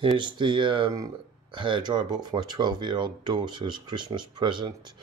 Here's the um, hairdryer I bought for my 12 year old daughter's Christmas present.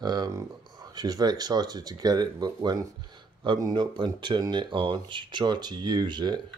Um, she was very excited to get it, but when opening up and turning it on, she tried to use it.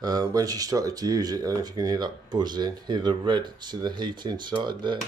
Uh, when she started to use it, I don't know if you can hear that buzzing, hear the red, see the heat inside there,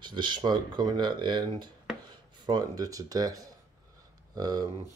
see the smoke coming out the end, frightened her to death. Um,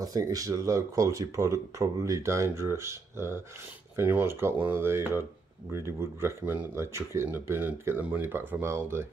I think this is a low quality product, probably dangerous. Uh, if anyone's got one of these, I really would recommend that they chuck it in the bin and get the money back from Aldi.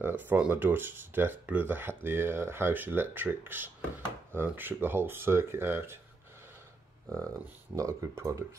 Uh, frightened my daughter to death, blew the, the uh, house electrics, uh, tripped the whole circuit out. Um, not a good product.